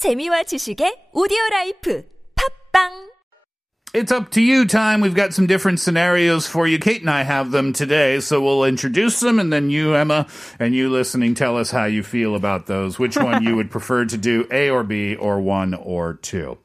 재미와 지식의 오디오 라이프 팝빵 It's up to you time. We've got some different scenarios for you. Kate and I have them today, so we'll introduce them and then you, Emma, and you listening, tell us how you feel about those. Which one you would prefer to do, A or B, or one or two.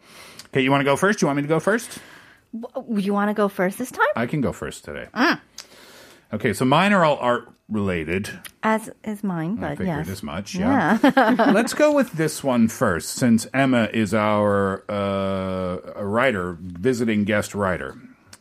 Okay, you want to go first? You want me to go first? You want to go first this time? I can go first today. Okay, so mine are all art related. As is mine, I but figured yes. as much. Yeah. Let's go with this one first, since Emma is our uh, writer, visiting guest writer.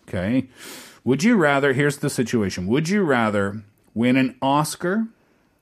Okay. Would you rather? Here's the situation. Would you rather win an Oscar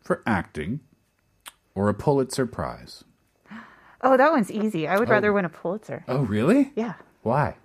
for acting or a Pulitzer Prize? Oh, that one's easy. I would rather win a Pulitzer. Oh, really? Yeah. Why?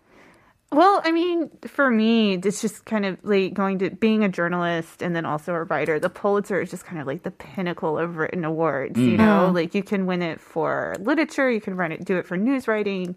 Well, I mean, for me, it's just kind of like going to being a journalist and then also a writer. The Pulitzer is just kind of like the pinnacle of written awards. You mm. know, oh. like you can win it for literature, you can run it, do it for news writing.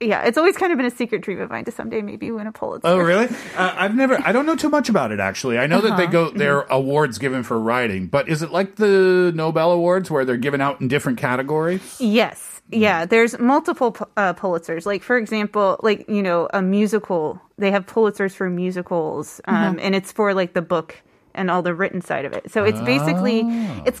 Yeah, it's always kind of been a secret dream of mine to someday maybe win a Pulitzer. Oh, really? Uh, I've never. I don't know too much about it. Actually, I know that they go. They're awards given for writing, but is it like the Nobel Awards where they're given out in different categories? Yes. Yeah, there's multiple uh, Pulitzers. Like, for example, like, you know, a musical, they have Pulitzers for musicals, um, and it's for like the book and all the written side of it. So it's basically, it's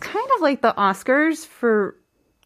kind of like the Oscars for,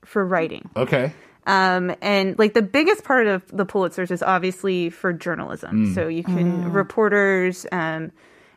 for writing. Okay. Um, and like the biggest part of the Pulitzers is obviously for journalism. So you can reporters, um,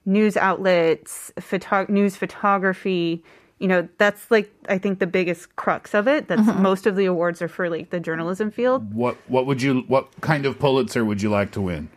news outlets, photo- news photography. You know, that's like I think the biggest crux of it. That's most of the awards are for like the journalism field. What What would you? What kind of Pulitzer would you like to win?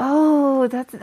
Oh, that's uh,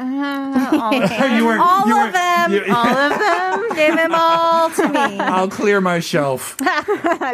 all of them. you weren't. All you of weren't- them. you- all of them. Give them all to me. I'll clear my shelf.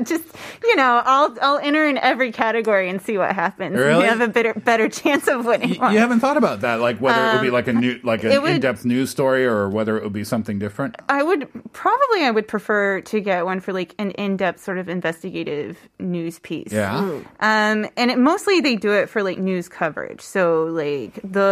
Just you know, I'll I'll enter in every category and see what happens. Really? You have a better better chance of winning. You, you haven't thought about that, like whether it would be like a new, like an would- in-depth news story, or whether it would be something different. I would probably I would prefer to get one for like an in-depth sort of investigative news piece. Yeah. Um, and it, mostly they do it for like news coverage. So like the,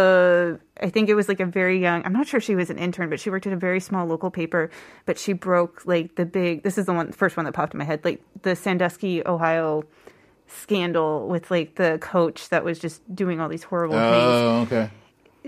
I think it was like a very young, I'm not sure she was an intern, but she worked at a very small local paper, but she broke like the big, this is the one, first one that popped in my head, like the Sandusky, Ohio scandal with like the coach that was just doing all these horrible things Oh, okay.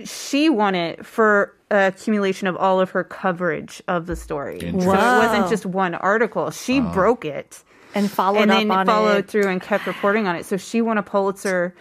she won it for accumulation of all of her coverage of the story. So it wasn't just one article. She broke it And followed and up then on followed it. through and kept reporting on it. So she won a Pulitzer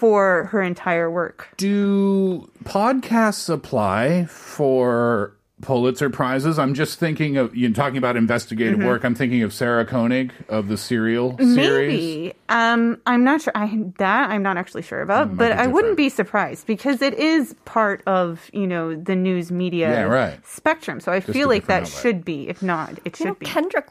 for her entire work. Do podcasts apply for Pulitzer prizes? I'm just thinking of you talking about investigative work. I'm thinking of Sarah Koenig of the Serial series. Maybe. Um, I'm not sure. I, that I'm not actually sure about, but I wouldn't be surprised because it is part of you know the news media Yeah, right. spectrum. So I a feel like that outlet. should be. If not, it You know, should be. Kendrick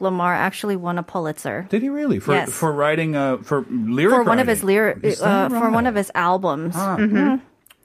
Lamar actually won a Pulitzer Did he really for Yes. for writing uh for lyric for one of his writing? lyric uh, that for one of his albums.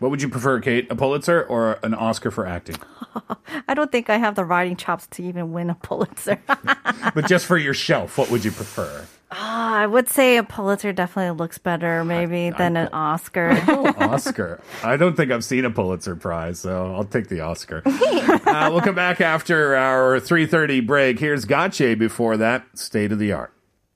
What would you prefer, Kate? A Pulitzer or an Oscar for acting? I don't think I have the writing chops to even win a Pulitzer. but just for your shelf, what would you prefer? Ah, I would say a Pulitzer definitely looks better maybe than an Oscar. Oscar. I don't think I've seen a Pulitzer Prize, so I'll take the Oscar. uh, we'll come back after our 3.30 break. Here's Gotye before that, State of the Art.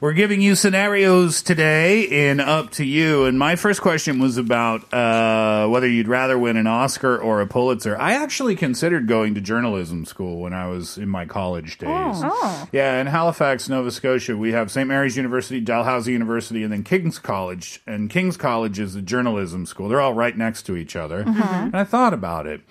We're giving you scenarios today in Up to You. And my first question was about uh, whether you'd rather win an Oscar or a Pulitzer. I actually considered going to journalism school when I was in my college days. Oh. Yeah, in Halifax, Nova Scotia, we have St. Mary's University, Dalhousie University, and then King's College. And King's College is a journalism school. They're all right next to each other. And I thought about it.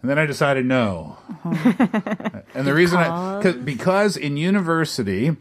And then I decided no. and the reason I, 'cause- because in university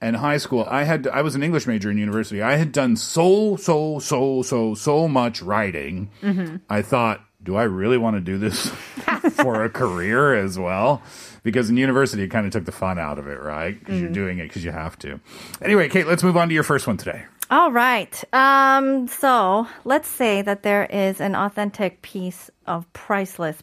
and high school, I had, I was an English major in university. I had done so, so, so, so, so much writing. Mm-hmm. I thought, do I really want to do this for a career as well? Because in university, it kind of took the fun out of it, right? Because you're mm-hmm. doing it because you have to. Anyway, Kate, let's move on to your first one today. All right. Um, so let's say that there is an authentic piece of priceless,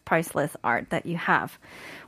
priceless art that you have.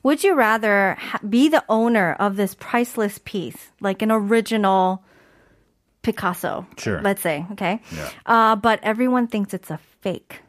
Would you rather ha- be the owner of this priceless piece, like an original Picasso. Sure. Let's say, okay? Yeah. Uh, but everyone thinks it's a fake.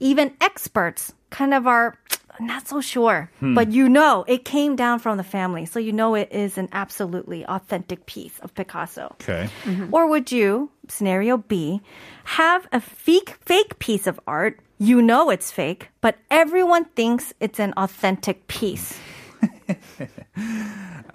Even experts kind of are not so sure. Hmm. But you know, it came down from the family. So you know it is an absolutely authentic piece of Picasso. Okay. Mm-hmm. Or would you, scenario B, have a fake, fake piece of art? You know it's fake, but everyone thinks it's an authentic piece.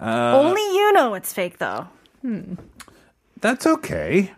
Only uh, you know it's fake, though. Hmm. That's okay.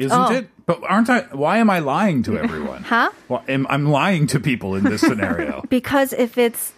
Isn't Oh. it? But aren't I? Why am I lying to everyone? Huh? Well, am, I'm lying to people in this scenario. Because if it's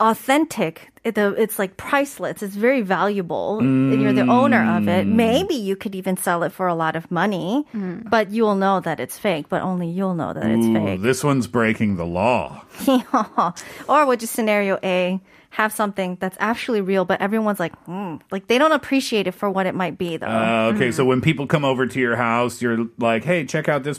authentic, it, it's like priceless. It's very valuable, and you're the owner of it. Mm. Maybe you could even sell it for a lot of money, mm. but you'll know that it's fake. But only you'll know that it's fake. this one's breaking the law. or would you scenario A have something that's actually real, but everyone's like, hmm, like they don't appreciate it for what it might be, though. Uh, okay, so when people come over to your house, you're like, "Hey, check out this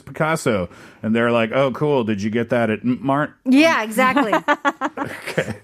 Picasso," and they're like, "Oh, cool! Did you get that at Mart?" yeah, exactly. okay.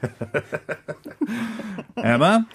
Emma,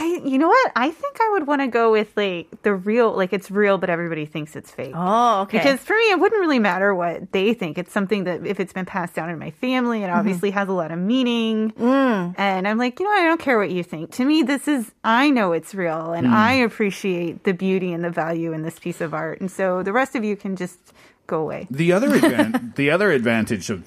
I, you know what? I think I would want to go with like the real, like it's real, but everybody thinks it's fake. oh, okay. Because for me, it wouldn't really matter what they think. It's something that if it's been passed down in my family, it mm-hmm. obviously has a lot of meaning. Mm. And I'm like, you know, I don't care what you think. To me, this is, I know it's real and mm. I appreciate the beauty and the value in this piece of art. And so the rest of you can just go away. the other advan- the other advantage of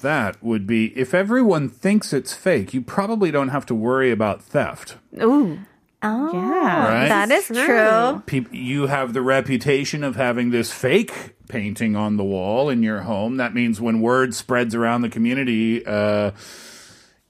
that would be if everyone thinks it's fake, you probably don't have to worry about theft. Ooh. Oh, Yeah. Right? that is True. true. Peop you have the reputation of having this fake painting on the wall in your home. That means when word spreads around the community, uh,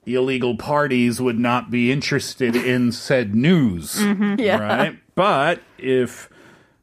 illegal parties would not be interested in said news. Yeah. Right? But if,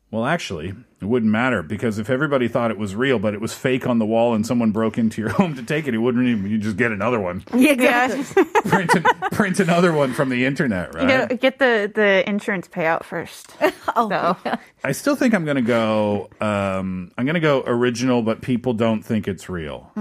well, actually, it wouldn't matter because if everybody thought it was real, but it was fake on the wall and someone broke into your home to take it, it wouldn't even, you just get another one. Yeah, exactly. print, an, print another one from the internet, right? You know, get the, the insurance payout first. Oh, So, I still think I'm gonna go. Um, I'm gonna go original, but people don't think it's real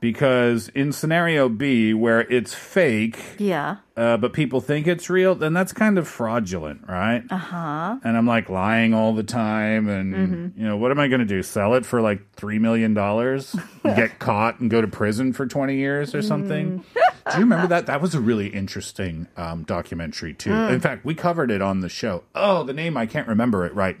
because in scenario B, where it's fake, Yeah. Uh, but people think it's real, then that's kind of fraudulent, right? Uh huh. And I'm like lying all the time, and you know what am I gonna do? Sell it for like three million dollars? Get caught and go to prison for 20 years or something? Do you remember that? That was a really interesting um, documentary too. In fact, we covered it on the show. Oh, the name I can't remember it right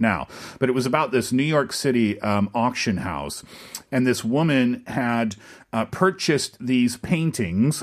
now, but it was about this New York City um, auction house, and this woman had uh, purchased these paintings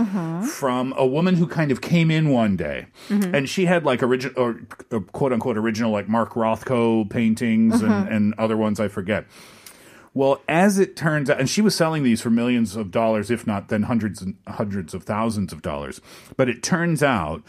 from a woman who kind of came in one day, and she had like original or uh, quote unquote original like Mark Rothko paintings and, and other ones I forget. Well, as it turns out, and she was selling these for millions of dollars, if not then hundreds and hundreds of thousands of dollars. But it turns out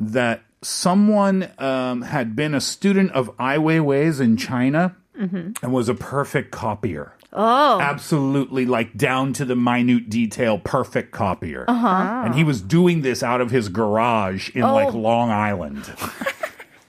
that someone um, had been a student of Ai Weiwei's in China and was a perfect copier. Oh. Absolutely, like down to the minute detail, perfect copier. Uh-huh. And he was doing this out of his garage in like Long Island.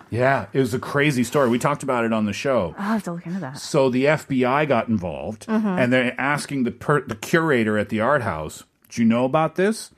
yeah, it was a crazy story. We talked about it on the show. I'll have to look into that. So the FBI got involved, and they're asking the per- the curator at the art house, "Do you know about this?"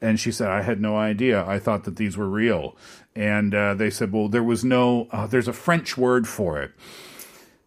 And she said, "I had no idea. I thought that these were real." And uh, they said, "Well, there was no. Uh, there's a French word for it."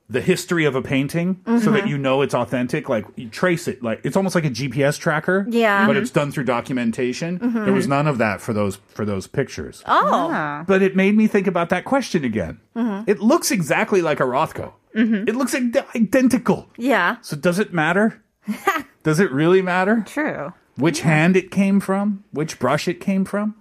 The history of a painting, so that mm-hmm. you know it's authentic. Like you trace it, like it's almost like a GPS tracker. Yeah. but mm-hmm. it's done through documentation. Mm-hmm. There was none of that for those for those pictures. Oh. Ah. But it made me think about that question again. It looks exactly like a Rothko. It looks id- identical. Yeah. So does it matter? does it really matter? True. Which hand it came from? Which brush it came from?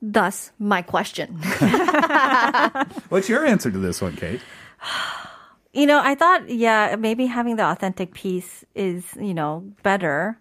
Thus, my question. What's your answer to this one, Kate? You know, I thought, yeah, maybe having the authentic piece is, you know, better.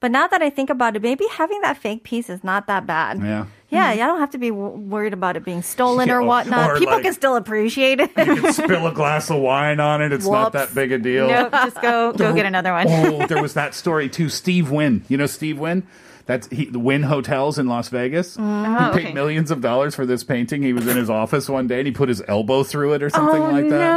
But now that I think about it, maybe having that fake piece is not that bad. Yeah. Yeah, mm-hmm. I don't have to be w- worried about it being stolen Yeah, or whatnot. or People like- can still appreciate it. You can spill a glass of wine on it. It's not that big a deal. Nope, just go go get another one. oh, there was that story too. Steve Wynn. You know Steve Wynn? That's he, Wynn Hotels in Las Vegas. Oh, he Oh, paid okay. millions of dollars for this painting. He was in his office one day and he put his elbow through it or something oh, like that.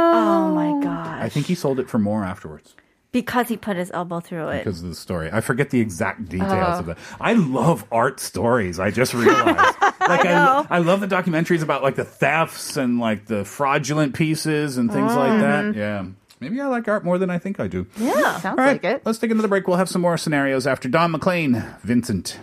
oh my gosh. I think he sold it for more afterwards because he put his elbow through it. because of the story. I forget the exact details of oh. it. I love art stories. I just realized. Like I, know. I love the documentaries about like the thefts and like the fraudulent pieces and things like mm-hmm. that. Yeah. Maybe I like art more than I think I do. Yeah. Sounds All right, like it. let's take another break. We'll have some more scenarios after Don McLean, Vincent.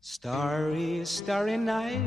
Starry, starry night.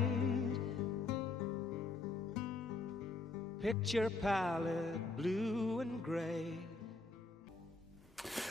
Picture palette, blue and gray.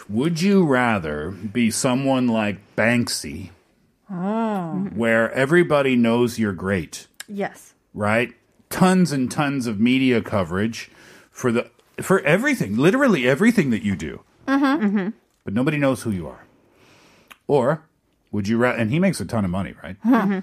Would you rather be someone like Banksy, ah. where everybody knows you're great, Yes. right? Tons and tons of media coverage for the for everything, literally everything that you do, mm-hmm. mm-hmm. but nobody knows who you are. Or would you rather? And he makes a ton of money, right? Mm-hmm. Mm-hmm.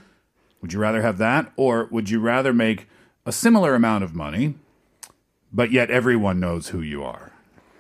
Would you rather have that, or would you rather make a similar amount of money, but yet everyone knows who you are?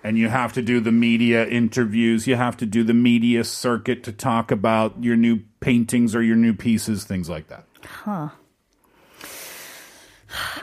And you have to do the media interviews, you have to do the media circuit to talk about your new paintings or your new pieces, things like that.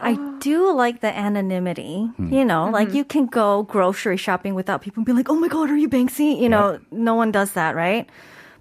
I do like the anonymity. Hmm. You know, like you can go grocery shopping without people being like, "Oh my god, are you Banksy?" You know, no one does that, right?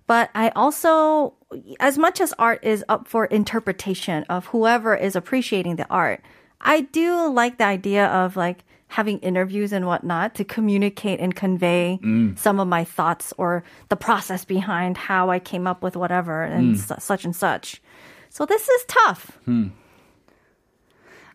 But I also as much as art is up for interpretation of whoever is appreciating the art, I do like the idea of like having interviews and whatnot to communicate and convey Mm. some of my thoughts or the process behind how I came up with whatever and Mm. su- such and such. So this is tough.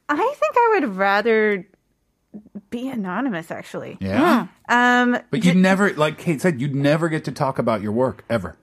I think I would rather be anonymous, actually. Yeah. Um, But you'd never, like Kate said, you'd never get to talk about your work ever.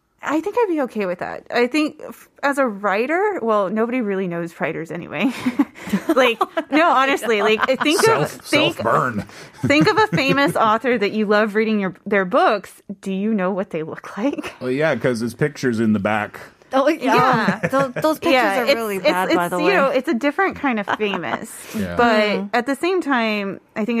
I think I'd be okay with that. I think f- as a writer, well, nobody really knows writers anyway. like, no, honestly, like I think of think self burn. think of a famous author that you love reading your their books. Do you know what they look like? Well, yeah, because his picture's in the back. Oh yeah, those, those pictures are it's, really it's, bad, it's, by the you way. know, it's a different kind of famous. Yeah. But mm-hmm. at the same time, I think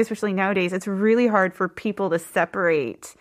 especially nowadays, it's really hard for people to separate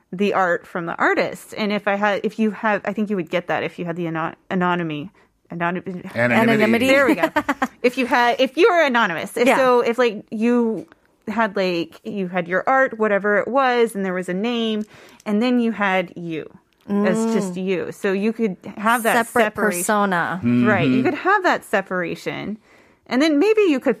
the art from the artist. And if I had, if you have, I think you would get that if you had the anon- anonymity. Anonymity. Anonymity. There we go. if you had, if you were anonymous, if Yeah. so, if like you had like you had your art, whatever it was, and there was a name, and then you had you. As mm. just you, so you could have that Separate separation. persona. Mm-hmm. Right. You could have that separation. And then maybe you could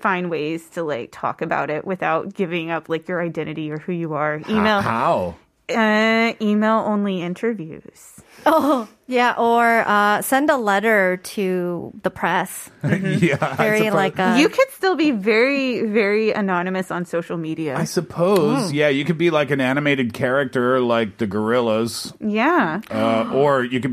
find ways to like talk about it without giving up like your identity or who you are. Email How? Uh, email only interviews. Oh yeah, or uh, send a letter to the press. yeah. Very like a you could still be very very anonymous on social media. I suppose, Hmm. yeah, you could be like an animated character like the Gorillaz, yeah. uh, or you could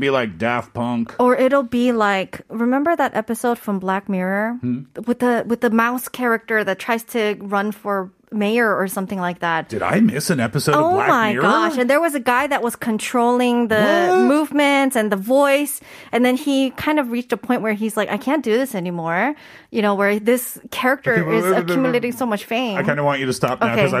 be like Daft Punk. or it'll be like remember that episode from Black Mirror with the with the mouse character that tries to run for mayor or something like that. Did I miss an episode of Black Mirror? Oh Black my Mirror? gosh. And there was a guy that was controlling the What? movements and the voice. And then he kind of reached a point where he's like, I can't do this anymore. You know, where this character Okay, is accumulating so much fame. I kind of want you to stop now Okay. because I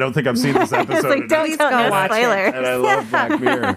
don't think I've seen this episode. it's like don't Please tell go no watch it. and I love Black Mirror.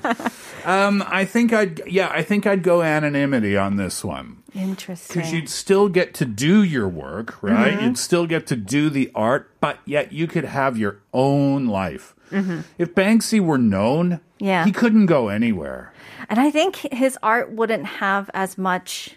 Um, I think I'd yeah, I think I'd go anonymity on this one. Interesting. Because you'd still get to do your work, right? You'd still get to do the art, but yet you could have your own life. If Banksy were known, Yeah. he couldn't go anywhere. And I think his art wouldn't have as much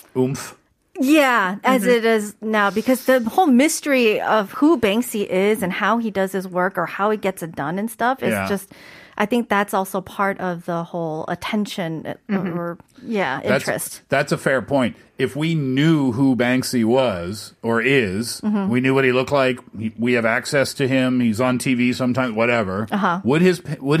Oomph. Yeah, as Mm-hmm. it is now, because the whole mystery of who Banksy is and how he does his work or how he gets it done and stuff is Yeah. just, I think that's also part of the whole attention uh, or, yeah, That's, interest. That's a fair point. If we knew who Banksy was or is, Mm-hmm. we knew what he looked like. He, we have access to him. He's on TV sometimes. Whatever. Uh-huh. Would his would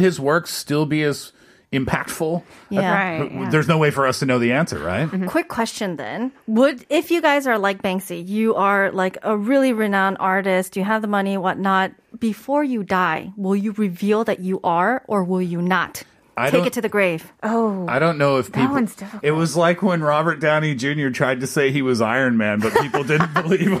his work still be as impactful? Yeah. Right. yeah. There's no way for us to know the answer, right? Mm-hmm. Quick question then. Would, if you guys are like Banksy, you are like a really renowned artist, you have the money, whatnot, before you die, will you reveal that you are or will you not? I Take it to the grave. Oh. I don't know if people. one's difficult. It was like when Robert Downey Jr. tried to say he was Iron Man, but people didn't believe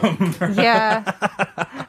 him. Yeah.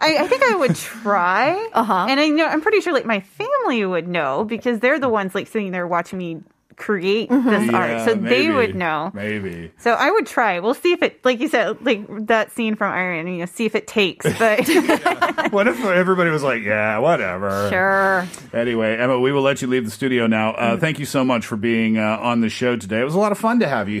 I, I think I would try. Uh-huh. And I know I'm pretty sure like my family would know because they're the ones like sitting there watching me create this art, Yeah, so they would know. Maybe. So I would try. We'll see if it, like you said, like that scene from Iron, you know, see if it takes. But What if everybody was like, yeah, whatever? Sure. Anyway, Emma, we will let you leave the studio now. Uh, thank you so much for being uh, on the show today. It was a lot of fun to have you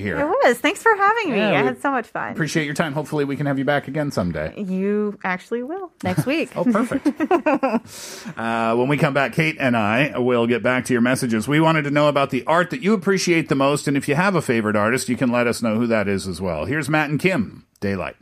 here. it was. Thanks for having me. Yeah, I had so much fun. Appreciate your time. Hopefully, we can have you back again someday. you actually will. Next week. Oh, perfect. uh, when we come back, Kate and I will get back to your messages. We wanted to know about the art that you appreciate the most, and if you have a favorite artist, you can let us know who that is as well. Here's Matt and Kim, Daylight.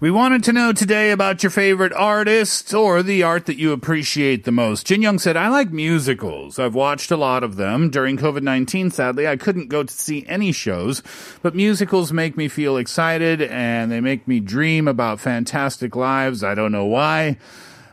We wanted to know today about your favorite artist or the art that you appreciate the most. Jin Young said, I like musicals. I've watched a lot of them. During COVID 19, sadly, I couldn't go to see any shows, but musicals make me feel excited and they make me dream about fantastic lives. I don't know why.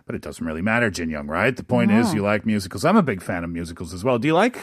But it doesn't really matter, Jin Young, right? The point is, you like musicals. I'm a big fan of musicals as well. Do you like?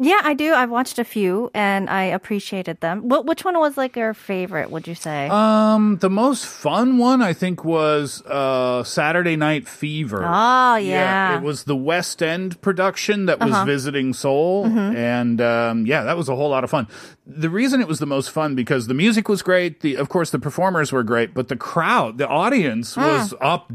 Yeah, I do. I've watched a few and I appreciated them. What which one was like your favorite, would you say? Um, the most fun one I think was uh Saturday Night Fever. Oh, yeah. it was the West End production that was Uh-huh. visiting Seoul, Mm-hmm. and um, yeah, that was a whole lot of fun. The reason it was the most fun because the music was great. The of course the performers were great, but the crowd, the audience, was up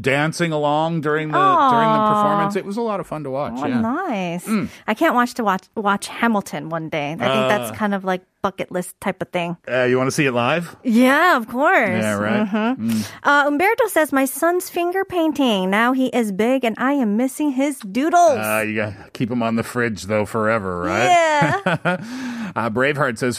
dancing along during the during the performance. It was a lot of fun to watch. Oh, yeah. nice. Mm. I can't watch to watch watch Hamilton one day. I think that's ah. kind of like bucket list type of thing. Uh, you want to see it live? Yeah, of course. Yeah, right. Mhm. Uh, Umberto says, My son's finger painting. Now he is big and I am missing his doodles. Uh, you got to keep them on the fridge though forever, right? yeah. Uh, Braveheart says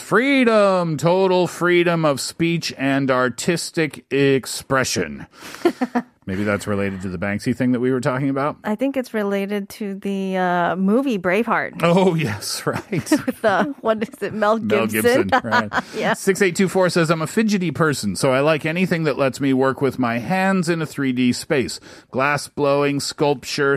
freedom, total freedom of speech and artistic expression. Maybe that's related to the Banksy thing that we were talking about. I think it's related to the uh, movie Braveheart. Oh, yes, right. With the, what is it, Mel Mel Gibson? Gibson, right. Yeah. 6824 says, I'm a fidgety person, so I like anything that lets me work with my hands in a 3D space. Glass blowing, sculpture,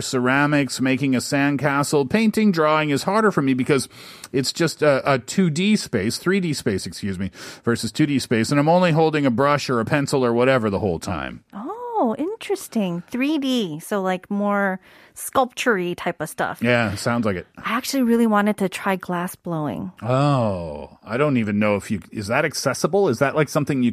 ceramics, making a sandcastle, painting, drawing is harder for me because it's just a, a 2D space, 3D space, excuse me, versus 2D space, and I'm only holding a brush or a pencil or whatever the whole time. Oh, interesting. 3D. So, like more sculpture type of stuff. Yeah, sounds like it. I actually really wanted to try glass blowing. Oh, I don't even know if you, is that accessible? Is that like something you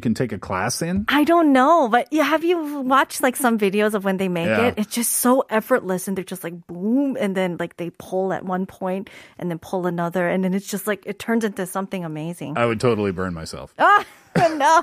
can take a class in? I don't know, but yeah, have you watched like some videos of when they make Yeah. it? It's just so effortless and they're just like boom and then like they pull at one point and then pull another and then it's just like it turns into something amazing. I would totally burn myself. Ah, no.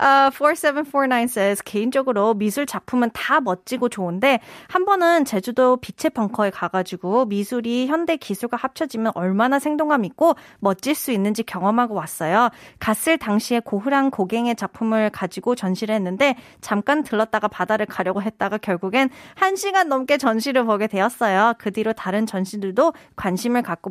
uh, 4749 says 개인적으로 미술 작품은 다 멋지고 좋은데 한 번은 제주도 빛의 벙커에 가가지고 미술이 현대 기술과 합쳐지면 얼마나 생동감 있고 멋질 수 있는지 경험하고 왔어요. 갔을 당시에 고흐랑 고갱의 작품을 가지고 전시를 했는데 잠깐 들렀다가 바다를 가려고 했다가 결국엔 한 시간 넘게 전시를 보게 되었어요. 그 뒤로 다른 전시들도 관심을 갖고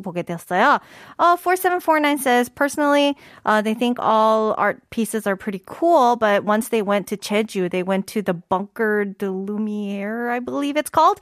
보게 되었어요. Uh, 4749 says, personally, uh, they think all art pieces are pretty cool, but once they went to Jeju, they went to the Bunker de Lumiere, I believe it's called.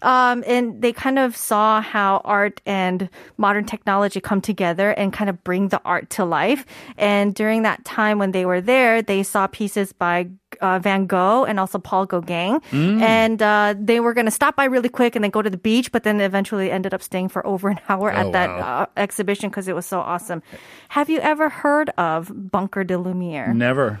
Um, and they kind of saw how art and modern technology come together and kind of bring the art to life. And during that time when they were there, they saw pieces by uh, Van Gogh and also Paul Gauguin. And uh, they were going to stop by really quick and then go to the beach, but then eventually ended up staying for over an hour Oh, at that wow. uh, exhibition because it was so awesome. Have you ever heard of Bunker de Lumiere? Never.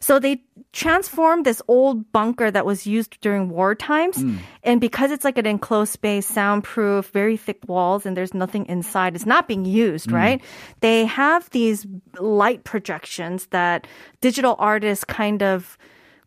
So they transformed this old bunker that was used during war times. And because it's like an enclosed space, soundproof, very thick walls, and there's nothing inside, it's not being used, right? They have these light projections that digital artists kind of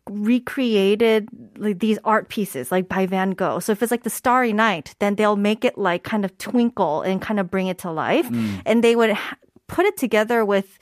recreated like these art pieces like by Van Gogh. So if it's like the Starry Night, then they'll make it like kind of twinkle and kind of bring it to life. Mm. And they would ha- put it together with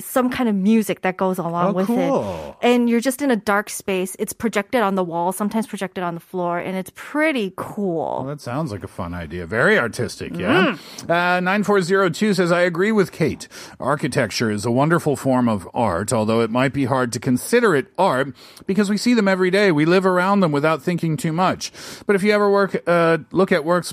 some kind of music that goes along Oh, with cool. it. And you're just in a dark space. It's projected on the wall, sometimes projected on the floor, and it's pretty cool. Well, that sounds like a fun idea. Very artistic, yeah? Uh, 9402 says, I agree with Kate. Architecture is a wonderful form of art, although it might be hard to consider it art because we see them every day. We live around them without thinking too much. But if you ever work, uh, look at works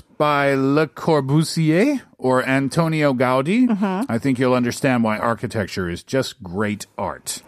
by Le Corbusier or Antonio Gaudi, I think you'll understand why architecture is just great art.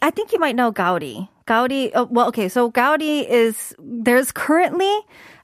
I think you might know Gaudi. Gaudi, uh, well, okay, so Gaudi is, there's currently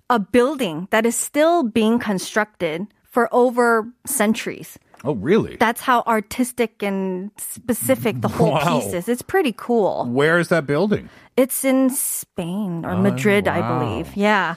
a building that is still being constructed for over centuries. Oh, really? That's how artistic and specific the whole Wow. piece is. It's pretty cool. Where is that building? It's in Spain or Madrid, I Oh, believe. Yeah.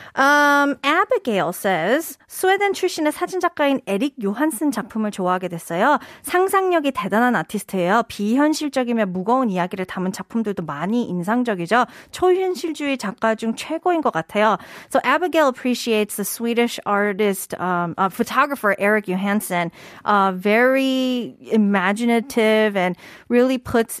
Um, Abigail says, 스웨덴 출신의 사진작가인 에릭 요한슨 작품을 좋아하게 됐어요. 상상력이 대단한 아티스트예요. 비현실적이며 무거운 이야기를 담은 작품들도 많이 인상적이죠. 초현실주의 작가 중 최고인 것 같아요. So Abigail appreciates the Swedish artist, um, uh, photographer Erik Johansson. Uh, very imaginative and really puts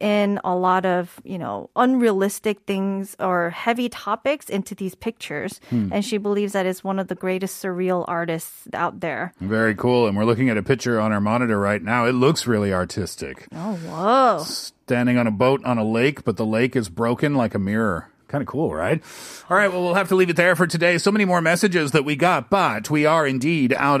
in a lot of, you know, unrealistic things or heavy topics into these pictures. Hmm. And she believes that is one of the greatest surreal artists out there. Very cool. And we're looking at a picture on our monitor right now. It looks really artistic. Oh, whoa. Standing on a boat on a lake, but the lake is broken like a mirror. Kind of cool, right? All right, well, we'll have to leave it there for today. So many more messages that we got, but we are indeed out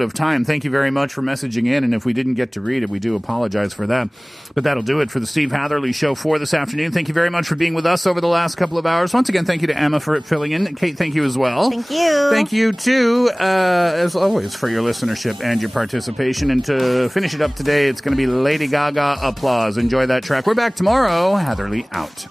of time. Thank you very much for messaging in. And if we didn't get to read it, we do apologize for that. But that'll do it for the Steve Hatherley Show for this afternoon. Thank you very much for being with us over the last couple of hours. Once again, thank you to Emma for filling in. Kate, thank you as well. Thank you. Thank you, too, uh, as always, for your listenership and your participation. And to finish it up today, it's going to be Lady Gaga applause. Enjoy that track. We're back tomorrow. Hatherley out.